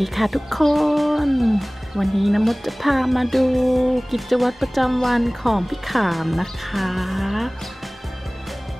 ดีค่ะทุกคน วันนี้น้ำมดจะพามาดูกิจวัตรประจำวันของพี่ขามนะคะ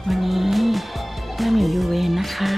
วันนี้แม่หมิวอยู่เวรนะคะ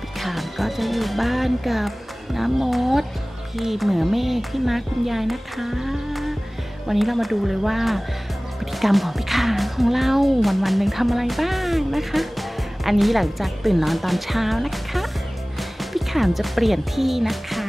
พี่ขามก็จะอยู่บ้านกับน้ำมด พี่เหมือเมฆพี่มาร์คคุณยายนะคะ วันนี้เรามาดูเลยว่าพฤติกรรมของพี่ขามของเราวันวันหนึ่งทำอะไรบ้างนะคะ อันนี้หลังจากตื่นนอนตอนเช้านะคะ ขามจะเปลี่ยนที่นะคะ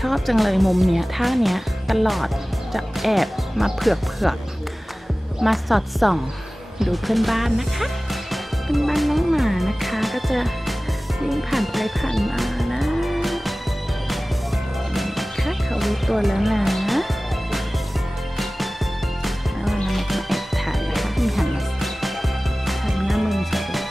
ชอบจังเลยมุมเนี้ยท่าเนี้ยตลอดจะแอบมาเผือกเผือกๆมาสอดส่องดูเพื่อนบ้านนะคะเพื่อนบ้านน้องหมานะคะ ก็จะวิ่งผ่านไปผ่านมานะค่ะเขารู้ตัวแล้วนะ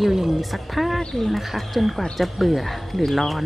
อยู่อย่างนี้สักพักเลยนะคะ จนกว่าจะเบื่อหรือร้อน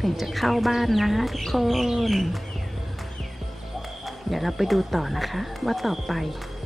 ถึงจะเข้าบ้านนะทุกคน เดี๋ยวเราไปดูต่อนะคะ ว่าต่อไป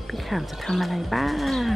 พี่ขามจะทำอะไรบ้าง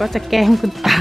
ก็จะแกล้งคุณตา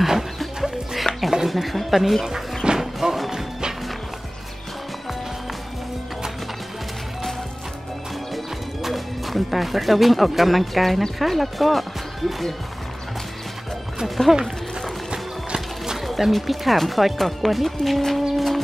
แอบดูนะคะ ตอนนี้คุณตาก็จะวิ่งออกกำลังกายนะคะ แล้วก็ แล้วก็ จะมีพี่ขามคอยก่อกวนนิดนึง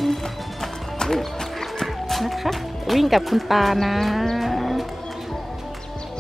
นะคะ วิ่งกับคุณตานะ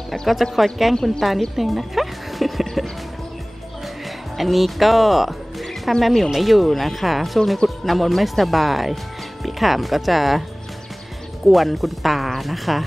แล้วก็จะคอยแกล้งคุณตานิดนึงนะคะ นนี้ก็ถ้าแม่หมิวไม่อยู่นะคะ ช่วงนี้คุณน้ำมนต์ไม่สบาย พี่ขามก็จะกวนคุณตานะคะ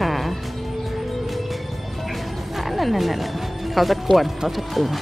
ค่ะนั่นนั่นนั่นนั่น กวนเขาจะกวน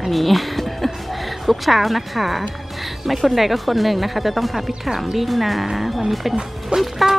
อันนี้ ทุกเช้านะคะ ไม่คนใดก็คนหนึ่งนะคะ จะต้องพาพี่ขามวิ่งนะ วันนี้เป็นคุณตา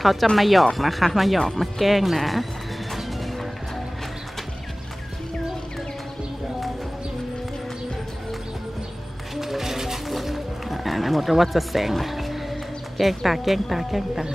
เขาจะมาหยอกนะคะ มาหยอกมาแกล้งนะหมดแล้วว่าจะแสงแกล้งตาแกล้งตาแกล้งตา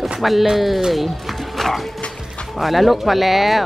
ทุกวันเลยพอแล้วลูกพอแล้ว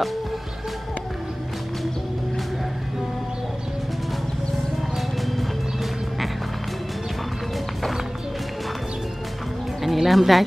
อันนี้เริ่มได้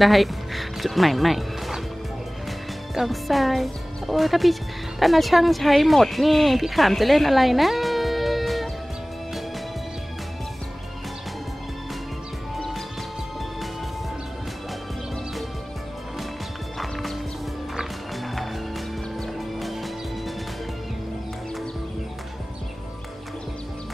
ได้จุดใหม่ใหม่กองทรายโอ้ยถ้าพี่ถ้านาช่างใช้หมดนี่ พี่ขามจะเล่นอะไรนะ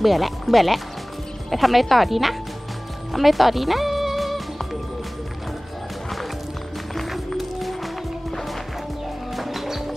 เบื่อแล้วเบื่อแล้วไปทำอะไรต่อดีนะทำอะไรต่อดีนะ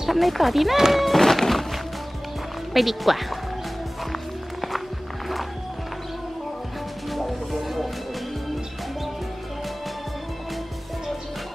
ทำอะไรต่อดีนะ ไปดีกว่า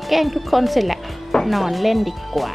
แกล้งทุกคนเสร็จแล้วนอนเล่นดีกว่า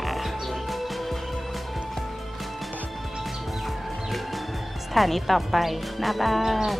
านี้ต่อไปหน้าบ้าน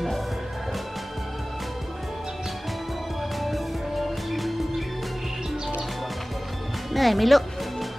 เหนื่อยไหมลูก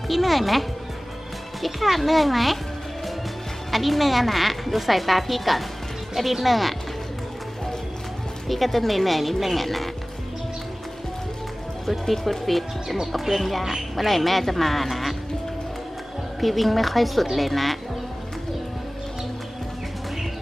พี่เหนื่อยไหมพี่ขาดเหนื่อยไหมอันนี้เหนื่อยนะดูสายตาพี่ก่อนอดีตเหนื่อยพี่ก็จะเหนื่อยๆนิดนึงอะนะฟุดฟิตฟุดฟิตจมูกกระเพื่อนยากเมื่อไหร่แม่จะมานะ พี่วิ่งไม่ค่อยสุดเลยนะ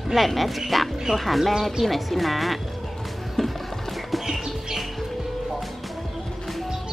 เมื่อไหร่แม่จะกลับโทรหาแม่ให้พี่หน่อยสินะ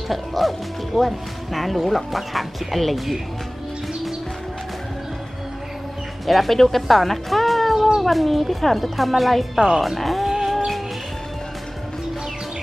เธอโอ้ยพี่อ้วนนะรู้หรอกว่าขามคิดอะไรอยู่ เดี๋ยวเราไปดูกันต่อนะคะ ว่าวันนี้พี่ขามจะทำอะไรต่อนะ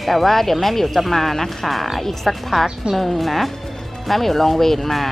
แต่ว่าเดี๋ยวแม่หมิวจะมานะคะ อีกสักพักหนึ่งนะ แม่หมิวลองเวรมา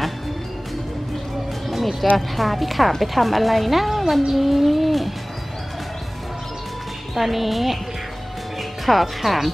แม่หมิวจะพาพี่ขามไปทำอะไรนะวันนี้ ตอนนี้ขอขาม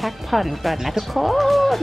พักผ่อนก่อนนะทุกคน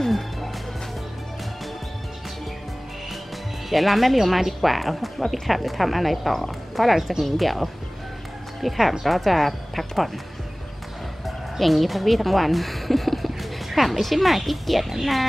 เดี๋ยวราแม่หมิวมาดีกว่า ว่าพี่ขามจะทำอะไรต่อ เพราะหลังจากนี้เดี๋ยว พี่ขามก็จะพักผ่อน อย่างนี้ทั้งวี่ทั้งวัน ขามไม่ใช่หมายขี้เกียจนะนะ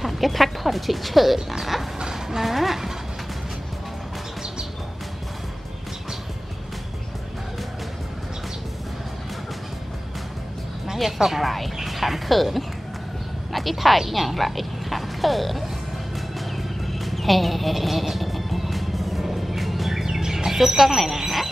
ขามแค่พักผ่อนเฉยๆนะนะ อย่าส่องไหลายขามเขินนาที่ถ่ายอย่างไรขามเขินเฮ้จุ๊บกล้องหน่อยนะ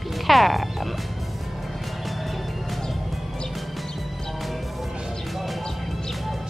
พี่ขาม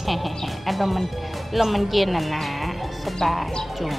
แฮ่ๆๆอารมณ์มันลมมันเย็นอะนะ สบายจุง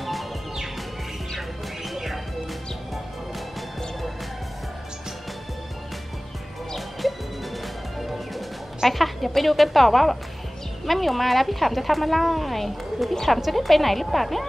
เดี๋ยวไปดูกันต่อว่าแม่หมิวมาแล้วพี่ขำจะทำอะไรหรือพี่ขำจะได้ไปไหนหรือเปล่าเนี่ย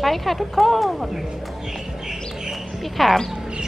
ไปค่ะทุกคนพี่ข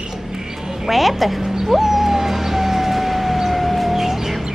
ำแวบแต่วู้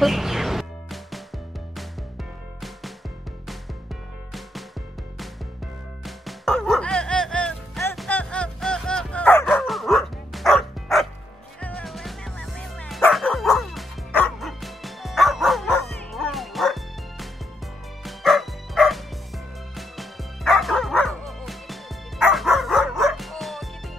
ปึ๊บ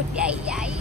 ๆตู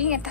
วิ่งกัน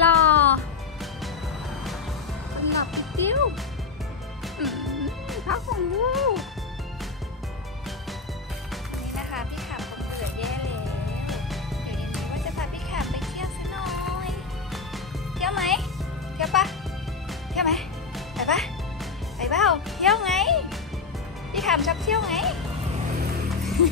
ค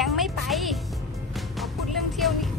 ยังไม่ไปขอพูดเรื่องเที่ยวนี่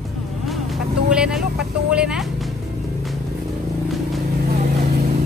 ประตูเลยนะลูกประตูเลยนะ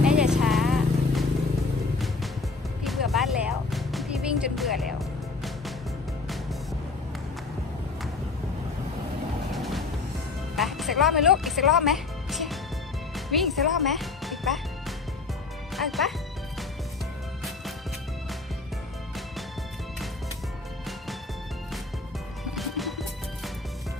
แม่อย่าช้า พี่เบื่อบ้านแล้ว พี่วิ่งจนเบื่อแล้วไปอีกสักรอบไหมลูกอีกสักรอบไหมวิ่งอีกสักรอบไหมอีกปะอีกปะ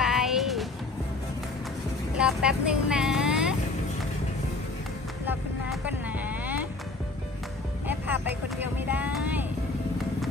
ไป รอแป๊บหนึ่งนะ รอคุณน้าก่อนนะ แม่พาไปคนเดียวไม่ได้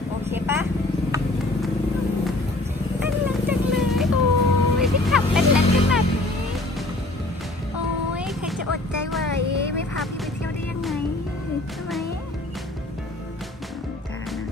โอเคปะเต้นแรงจังเลย โอ้ยพี่ขับเต้นแรงขนาดนี้ โอ้ยใครจะอดใจไหว ไม่พาพี่ไปเที่ยวได้ยังไง ใช่ไหมท่านั่ง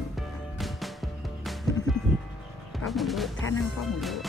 พ่อหมุนลูกท่านั่งพ่อหมุนลูก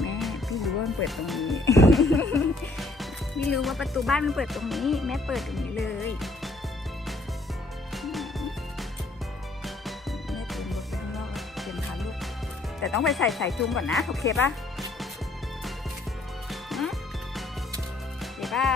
แม่พี่รู้ว่ามันเปิดตรงนี้ พี่รู้ว่าประตูบ้านมันเปิดตรงนี้ แม่เปิดตรงนี้เลยแม่เตรียมรถไปข้างนอกเตรียมพาลูกแต่ต้องไปใส่สายจูงก่อนนะโอเคปะอืมเดี๋ยวเปล่า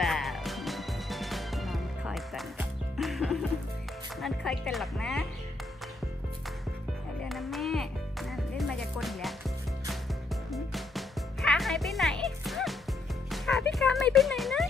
ว้าว นอนคอยกันหรอกนะเดี๋ยวนะแม่นั่นเล่นมายากลอีกแล้วหืมขาหายไปไหนหืมขาพี่ขาหายไปไหนนะ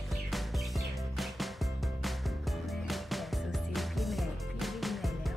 แม่แต่ซูซีพี่เหนื่อยพี่วิ่งเหนื่อยแล้ว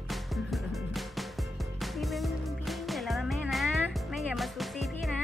พี่วิ่งพี่เหนื่อยแล้วนะแม่นะแม่อย่ามาซูซีพี่นะ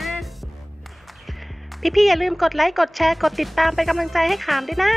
พี่ๆอย่าลืมกดไลค์ กดแชร์ กดติดตามเป็นกำลังใจให้ขามด้วยนะ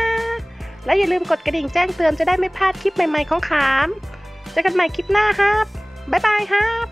และอย่าลืมกดกระดิ่งแจ้งเตือนจะได้ไม่พลาดคลิปใหม่ๆของขาม เจอกันใหม่คลิปหน้าครับ บ๊ายบายครับ